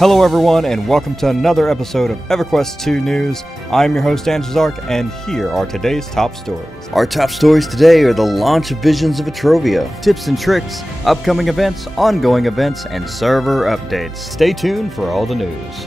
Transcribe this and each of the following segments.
Hello, everyone, and welcome to another episode of EverQuest 2 News. I'm your host, Antizark, and here are today's top stories. Our top stories today are the launch of Visions of Vetrovia, Tips and tricks, upcoming events, ongoing events, and server updates. Stay tuned for all the news.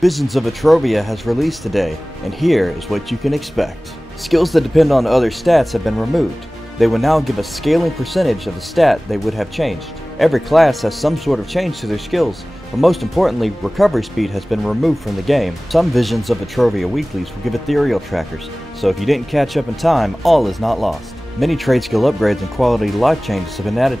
Visions of Vetrovia has released today, and here is what you can expect. Skills that depend on other stats have been removed. They will now give a scaling percentage of the stat they would have changed. Every class has some sort of change to their skills, but most importantly, recovery speed has been removed from the game. Some Visions of Vetrovia weeklies will give ethereal trackers, so if you didn't catch up in time, all is not lost. Many trade skill upgrades and quality life changes have been added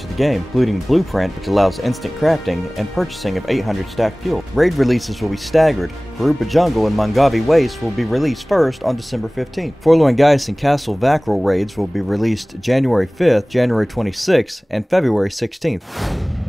to the game, including Blueprint, which allows instant crafting and purchasing of 800 stack fuel. Raid releases will be staggered. Karuupa Jungle and Mahngavi Waste will be released first on December 15th. Forlorn Gist and Castle Vacrul raids will be released January 5th, January 26th, and February 16th.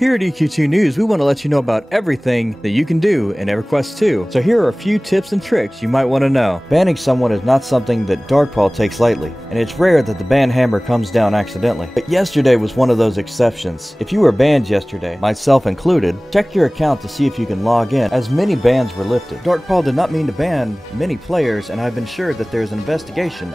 Here at EQ2 News, we want to let you know about everything that you can do in EverQuest 2. So here are a few tips and tricks you might want to know. Banning someone is not something that Darkpaw takes lightly, and it's rare that the ban hammer comes down accidentally. But yesterday was one of those exceptions. If you were banned yesterday, myself included, check your account to see if you can log in, as many bans were lifted. Darkpaw did not mean to ban many players, and I've been sure that there is an investigation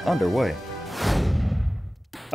underway.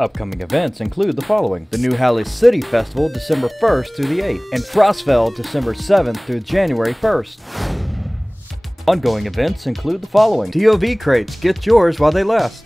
Upcoming events include the following. The New Halas City Festival, December 1st through the 8th, and Frostfell, December 7th through January 1st. Ongoing events include the following. TOV crates, get yours while they last.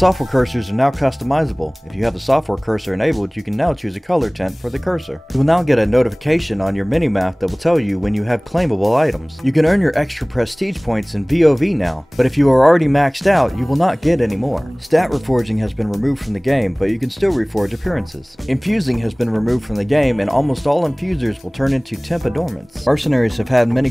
Software cursors are now customizable. If you have the software cursor enabled, you can now choose a color tint for the cursor. You will now get a notification on your minimap that will tell you when you have claimable items. You can earn your extra prestige points in VOV now, but if you are already maxed out, you will not get any more. Stat reforging has been removed from the game, but you can still reforge appearances. Infusing has been removed from the game, and almost all infusers will turn into temp adornments. Mercenaries have had many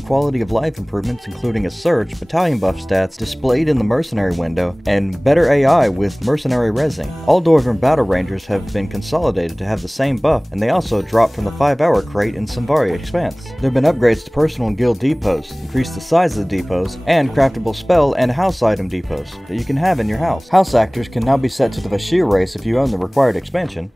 quality of life improvements, including a surge, battalion buff stats displayed in the mercenary window, and better AI with Mercenary Resing. All Dwarven Battle Rangers have been consolidated to have the same buff, and they also drop from the 5 hour crate in Svarni Expanse. There have been upgrades to personal and guild depots, increased the size of the depots, and craftable spell and house item depots that you can have in your house. House actors can now be set to the Vashir race if you own the required expansion,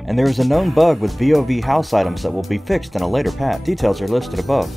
and there is a known bug with VOV house items that will be fixed in a later patch. Details are listed above.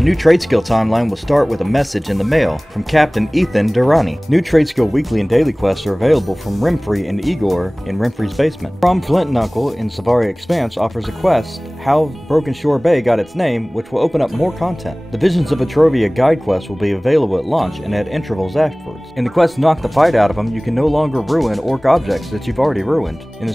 The new trade skill timeline will start with a message in the mail from Captain Ethan Durrani. New trade skill weekly and daily quests are available from Renfri and Igor in Renfri's basement. From Flint Knuckle in Svarni Expanse offers a quest, How Broken Shore Bay Got Its Name, which will open up more content. The Visions of Vetrovia guide quest will be available at launch and at intervals afterwards. In the quest Knock the Fight Out of Them, you can no longer ruin orc objects that you've already ruined. In the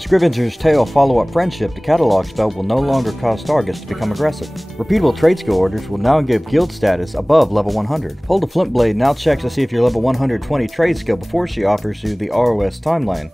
Scrivenger's Tale follow-up Friendship, the catalog spell will no longer cause targets to become aggressive. Repeatable trade skill orders will now give guild status above level 100. Hold a Flint Blade now checks to see if you're level 120 trade skill before she offers you the ROS timeline.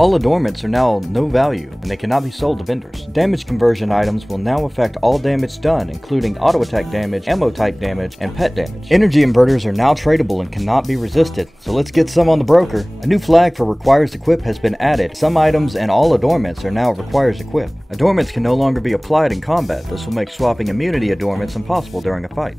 All adornments are now no value, and they cannot be sold to vendors. Damage conversion items will now affect all damage done, including auto attack damage, ammo type damage, and pet damage. Energy inverters are now tradable and cannot be resisted, so let's get some on the broker. A new flag for requires equip has been added. Some items and all adornments are now requires equip. Adornments can no longer be applied in combat. This will make swapping immunity adornments impossible during a fight.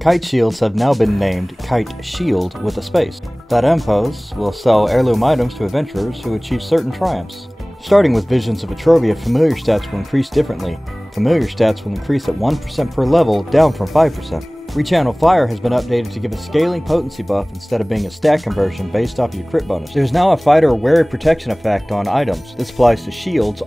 Kite shields have now been named Kite Shield with a space. Impos will sell heirloom items to adventurers who achieve certain triumphs. Starting with Visions of Vetrovia, familiar stats will increase differently. Familiar stats will increase at 1% per level, down from 5%. Rechannel Fire has been updated to give a scaling potency buff instead of being a stat conversion based off your crit bonus. There's now a fighter wary protection effect on items. This applies to shields,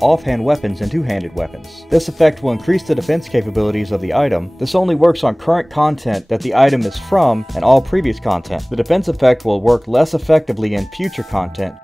offhand weapons, and two-handed weapons. This effect will increase the defense capabilities of the item. This only works on current content that the item is from and all previous content. The defense effect will work less effectively in future content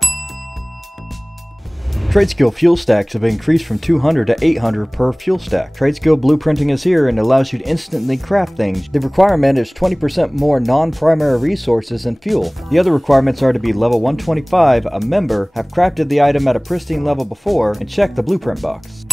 Trade skill fuel stacks have increased from 200 to 800 per fuel stack. Trade skill blueprinting is here and allows you to instantly craft things. The requirement is 20% more non-primary resources and fuel. The other requirements are to be level 125, a member, have crafted the item at a pristine level before, and check the blueprint box.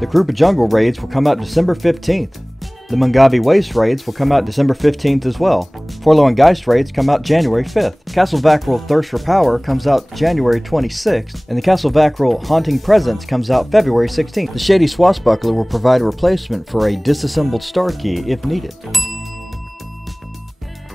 The Karuupa Jungle raids will come out December 15th. The Mahngavi Waste raids will come out December 15th as well. Forlorn Gist raids come out January 5th. Castle Vacrul Thirst for Power comes out January 26th, and the Castle Vacrul Haunting Presence comes out February 16th. The Shady Swashbuckler will provide a replacement for a disassembled star key if needed.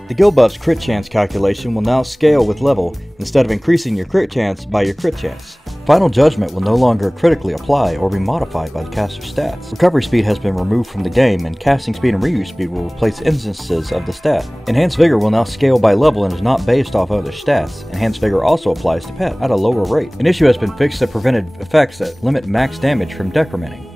The guild buff's crit chance calculation will now scale with level instead of increasing your crit chance by your crit chance. Final Judgment will no longer critically apply or be modified by the caster's stats. Recovery speed has been removed from the game, and casting speed and reuse speed will replace instances of the stat. Enhanced Vigor will now scale by level and is not based off other stats. Enhanced Vigor also applies to pet at a lower rate. An issue has been fixed that prevented effects that limit max damage from decrementing.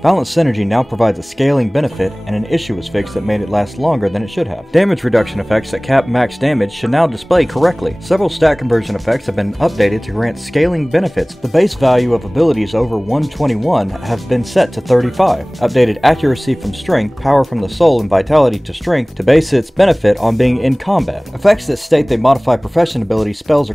Balanced Synergy now provides a scaling benefit, and an issue was fixed that made it last longer than it should have. Damage reduction effects that cap max damage should now display correctly. Several stat conversion effects have been updated to grant scaling benefits. The base value of abilities over 121 have been set to 35. Updated accuracy from strength, power from the soul, and vitality to strength to base its benefit on being in combat. Effects that state they modify profession abilities, spells, or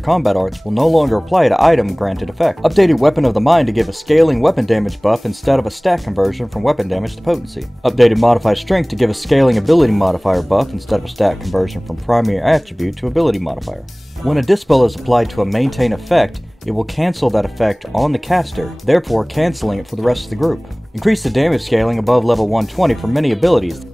combat arts will no longer apply to item granted effect. Updated weapon of the mind to give a scaling weapon damage buff instead of a stat conversion from weapon damage to potency. Updated modified strength to give a scaling ability modifier buff instead of a stat conversion from primary attribute to ability modifier. When a dispel is applied to a maintain effect, it will cancel that effect on the caster, therefore canceling it for the rest of the group. Increase the damage scaling above level 120 for many abilities.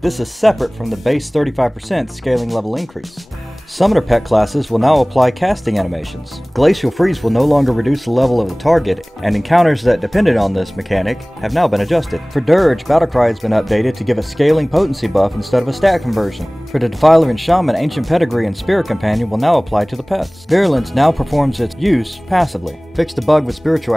This is separate from the base 35% scaling level increase. Summoner pet classes will now apply casting animations. Glacial Freeze will no longer reduce the level of the target, and encounters that depended on this mechanic have now been adjusted. For Dirge, Battlecry has been updated to give a scaling potency buff instead of a stat conversion. For the Defiler and Shaman, Ancient Pedigree and Spirit Companion will now apply to the pets. Virulence now performs its use passively. Fixed the bug with Spiritual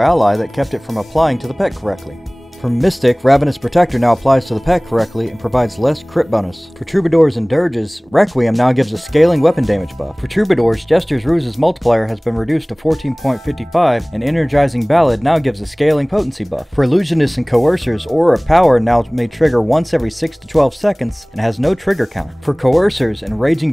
Ally that kept it from applying to the pet correctly. For Mystic, Ravenous Protector now applies to the pet correctly and provides less crit bonus. For Troubadours and Dirges, Requiem now gives a scaling weapon damage buff. For Troubadours, Jester's Ruse's multiplier has been reduced to 14.55 and Energizing Ballad now gives a scaling potency buff. For Illusionists and Coercers, Aura of Power now may trigger once every 6 to 12 seconds and has no trigger count. For Coercers, Enraging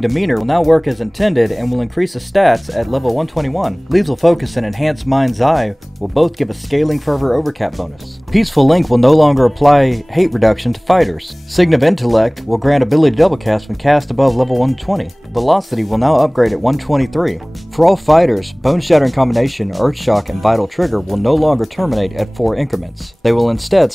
Demeanor will now work as intended and will increase the stats at level 121. Lethal Focus and Enhanced Mind's Eye will both give a scaling fervor overcap bonus. Peaceful Link will no longer apply hate reduction to fighters. Sign of Intellect will grant ability double cast when cast above level 120. Velocity will now upgrade at 123. For all fighters, Bone Shattering Combination, Earth Shock, and Vital Trigger will no longer terminate at 4 increments. They will instead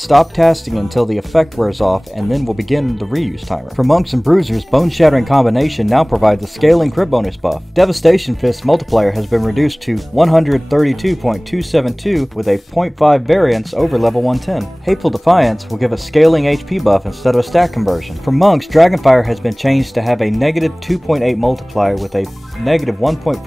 stop casting until the effect wears off and then will begin the reuse timer. For Monks and Bruisers, Bone Shattering Combination now provides a scaling crit bonus buff. Devastation Fist multiplier has been reduced to 132.272 with a 0.5 variance over level 110. Hateful Defiance will give a scaling HP buff instead of a stat conversion. For monks, Dragonfire has been changed to have a negative 2.8 multiplier with a negative 1.4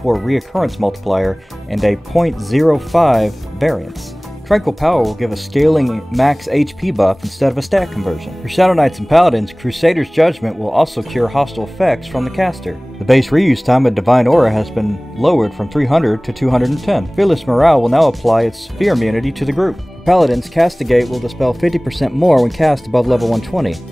reoccurrence multiplier and a 0.05 variance. Tranquil Power will give a scaling max HP buff instead of a stat conversion. For Shadow Knights and Paladins, Crusader's Judgment will also cure hostile effects from the caster. The base reuse time of Divine Aura has been lowered from 300 to 210. Fearless Morale will now apply its fear immunity to the group. Paladins, Castigate will dispel 50% more when cast above level 120.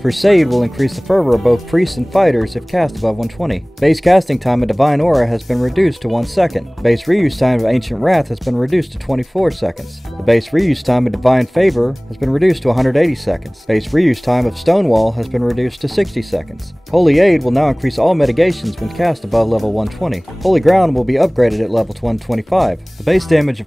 Crusade will increase the fervor of both priests and fighters if cast above 120. Base casting time of Divine Aura has been reduced to 1 second. Base reuse time of Ancient Wrath has been reduced to 24 seconds. The base reuse time of Divine Favor has been reduced to 180 seconds. Base reuse time of Stonewall has been reduced to 60 seconds. Holy Aid will now increase all mitigations when cast above level 120. Holy Ground will be upgraded at level 125. The base damage of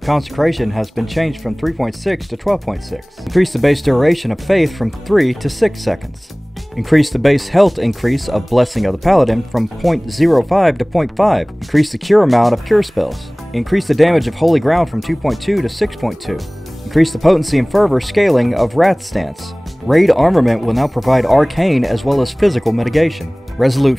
Consecration has been changed from 3.6 to 12.6. Increase the base duration of Faith from 3 to 6 seconds. Increase the base health increase of Blessing of the Paladin from 0.05 to 0.5. Increase the cure amount of cure spells. Increase the damage of Holy Ground from 2.2 to 6.2. Increase the potency and fervor scaling of Wrath Stance. Raid Armament will now provide arcane as well as physical mitigation. Resolute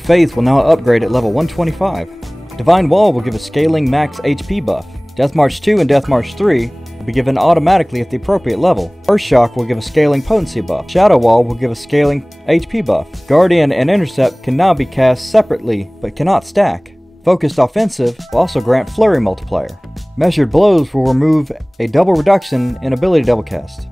Faith will now upgrade at level 125. Divine Wall will give a scaling max HP buff. Death March 2 and Death March 3 will be given automatically at the appropriate level. Earth Shock will give a scaling potency buff. Shadow Wall will give a scaling HP buff. Guardian and Intercept can now be cast separately, but cannot stack. Focused Offensive will also grant Flurry Multiplier. Measured Blows will remove a double reduction in ability double cast.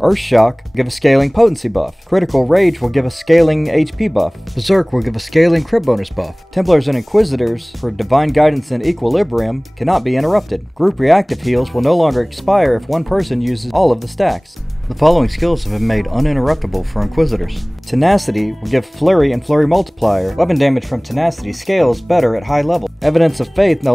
Earth Shock will give a scaling potency buff. Critical Rage will give a scaling HP buff. Berserk will give a scaling crit bonus buff. Templars and Inquisitors for Divine Guidance and Equilibrium cannot be interrupted. Group reactive heals will no longer expire if one person uses all of the stacks. The following skills have been made uninterruptible for Inquisitors. Tenacity will give Flurry and Flurry Multiplier. Weapon damage from Tenacity scales better at high level. Evidence of Faith no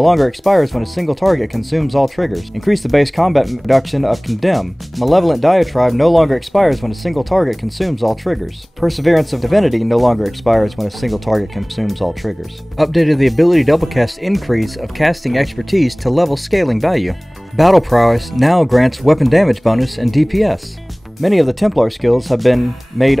longer expires when a single target consumes all triggers. Increase the base combat reduction of Condemn. Malevolent Diatribe no longer expires when a single target consumes all triggers. Perseverance of Divinity no longer expires when a single target consumes all triggers. Updated the ability double cast increase of casting expertise to level scaling value. Battle Prowess now grants weapon damage bonus and DPS. Many of the Templar skills have been made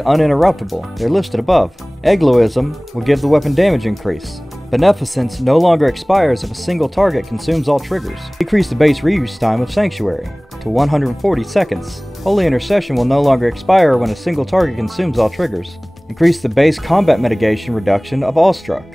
uninterruptible. They're listed above. Egoism will give the weapon damage increase. Beneficence no longer expires if a single target consumes all triggers. Decrease the base reuse time of Sanctuary to 140 seconds. Holy Intercession will no longer expire when a single target consumes all triggers. Increase the base combat mitigation reduction of Awestruck.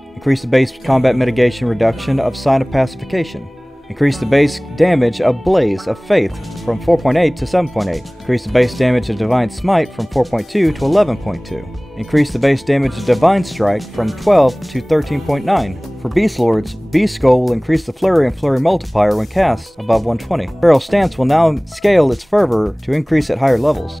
Increase the base combat mitigation reduction of Sign of Pacification. Increase the base damage of Blaze of Faith from 4.8 to 7.8. Increase the base damage of Divine Smite from 4.2 to 11.2. Increase the base damage of Divine Strike from 12 to 13.9. For Beast Lords, Beast Skull will increase the Flurry and Flurry multiplier when cast above 120. Feral Stance will now scale its fervor to increase at higher levels.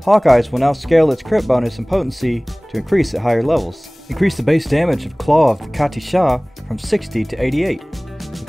Hawkeyes will now scale its crit bonus and potency to increase at higher levels. Increase the base damage of Claw of Katisha from 60 to 88.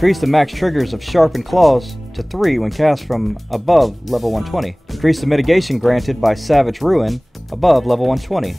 Increase the max triggers of Sharpened Claws to 3 when cast from above level 120. Increase the mitigation granted by Savage Ruin above level 120.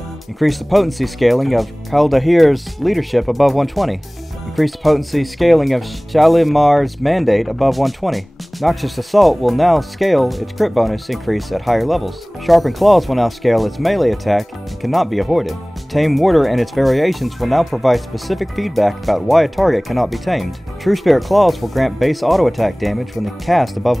Increase the potency scaling of Kaldahir's leadership above 120. Increase the potency scaling of Shalimar's mandate above 120. Noxious Assault will now scale its crit bonus increase at higher levels. Sharpened Claws will now scale its melee attack and cannot be avoided. Tame Warder and its variations will now provide specific feedback about why a target cannot be tamed. True Spirit Claws will grant base auto attack damage when cast above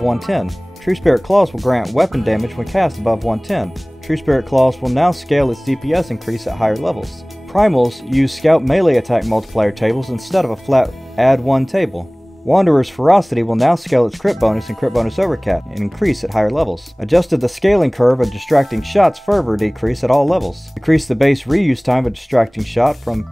110. True Spirit Claws will grant weapon damage when cast above 110. True Spirit Claws will now scale its DPS increase at higher levels. Primals use Scout melee attack multiplier tables instead of a flat add 1 table. Wanderer's Ferocity will now scale its crit bonus and crit bonus overcap and increase at higher levels. Adjusted the scaling curve of Distracting Shot's fervor decrease at all levels. Decrease the base reuse time of Distracting Shot from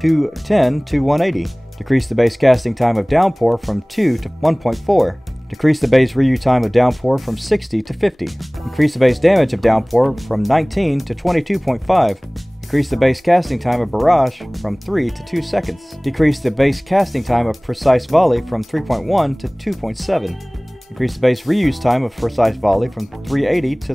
210 to 180. Decrease the base casting time of Downpour from 2 to 1.4. Decrease the base reuse time of Downpour from 60 to 50. Increase the base damage of Downpour from 19 to 22.5. Increase the base casting time of Barrage from 3 to 2 seconds. Decrease the base casting time of Precise Volley from 3.1 to 2.7. Increase the base reuse time of Precise Volley from 380 to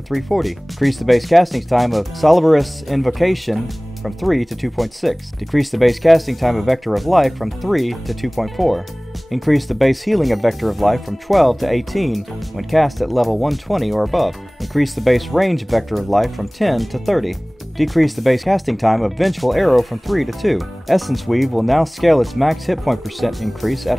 340. Increase the base casting time of Salubrious Invocation from 3 to 2.6. Decrease the base casting time of Vector of Life from 3 to 2.4. Increase the base healing of Vector of Life from 12 to 18 when cast at level 120 or above. Increase the base range of Vector of Life from 10 to 30. Decrease the base casting time of Vengeful Arrow from 3 to 2. Essence Weave will now scale its max hit point percent increase at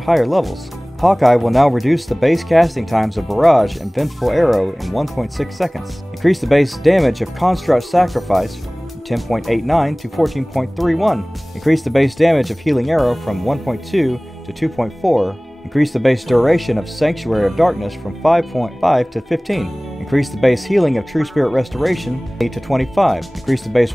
higher levels. Hawkeye will now reduce the base casting times of Barrage and Vengeful Arrow in 1.6 seconds. Increase the base damage of Construct Sacrifice from 10.89 to 14.31. Increase the base damage of Healing Arrow from 1.2 to 2.4 Increase the base duration of Sanctuary of Darkness from 5.5 to 15. Increase the base healing of True Spirit Restoration 8 to 25. Increase the base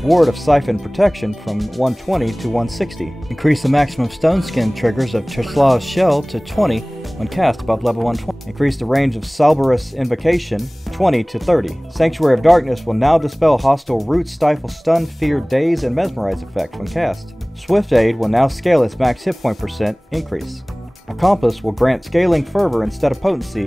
ward of Siphon Protection from 120 to 160. Increase the maximum stone skin triggers of Tesla's Shell to 20 when cast above level 120. Increase the range of Salubrious Invocation 20 to 30. Sanctuary of Darkness will now dispel hostile root, stifle, stun, fear, daze, and mesmerize effect when cast. Swift Aid will now scale its max hit point percent increase. Accomplice will grant scaling fervor instead of potency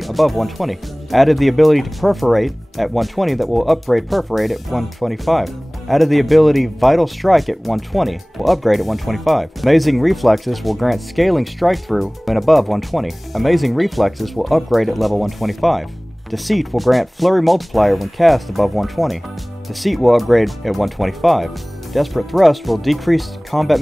above 120. Added the ability to perforate at 120 that will upgrade perforate at 125. Added the ability Vital Strike at 120 will upgrade at 125. Amazing Reflexes will grant scaling strike through when above 120. Amazing Reflexes will upgrade at level 125. Deceit will grant Flurry Multiplier when cast above 120. Deceit will upgrade at 125. Desperate Thrust will decrease combat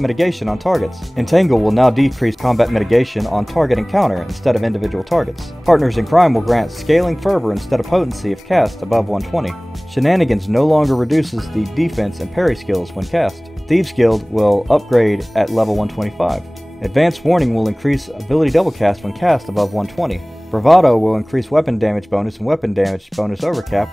mitigation on targets. Entangle will now decrease combat mitigation on target encounter instead of individual targets. Partners in Crime will grant Scaling Fervor instead of Potency if cast above 120. Shenanigans no longer reduces the defense and parry skills when cast. Thieves Guild will upgrade at level 125. Advanced Warning will increase ability double cast when cast above 120. Bravado will increase weapon damage bonus and weapon damage bonus overcap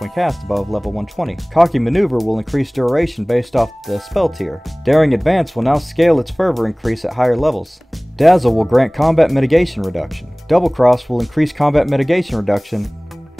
when cast above level 120. Cocky Maneuver will increase duration based off the spell tier. Daring Advance will now scale its fervor increase at higher levels. Dazzle will grant combat mitigation reduction. Double Cross will increase combat mitigation reduction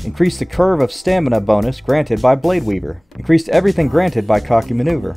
Increase the curve of stamina bonus granted by Blade Weaver. Increased everything granted by Cocky Maneuver.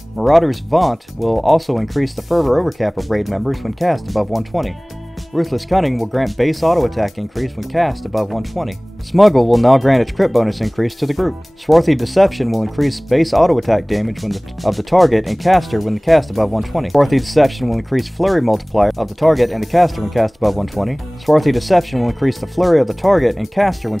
Marauder's Vaunt will also increase the fervor overcap of raid members when cast above 120. Ruthless Cunning will grant base auto attack increase when cast above 120. Smuggle will now grant its crit bonus increase to the group. Swarthy Deception will increase base auto attack damage the, of the target and caster when the cast above 120. Swarthy Deception will increase flurry multiplier of the target and the caster when cast above 120. Swarthy Deception will increase the flurry of the target and caster when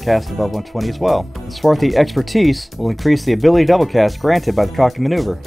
cast above 120 as well. And Swarthy Expertise will increase the ability double cast granted by the Cocky Maneuver.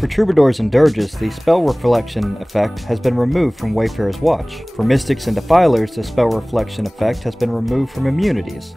For Troubadours and Dirges, the Spell Reflection effect has been removed from Wayfarer's Watch. For Mystics and Defilers, the Spell Reflection effect has been removed from immunities.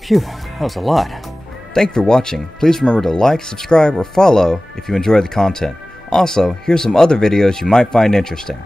Phew, that was a lot. Thank you for watching. Please remember to like, subscribe, or follow if you enjoy the content. Also, here's some other videos you might find interesting.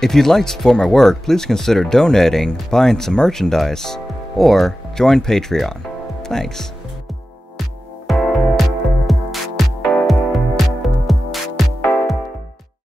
If you'd like to support my work, please consider donating, buying some merchandise, or join Patreon. Thanks.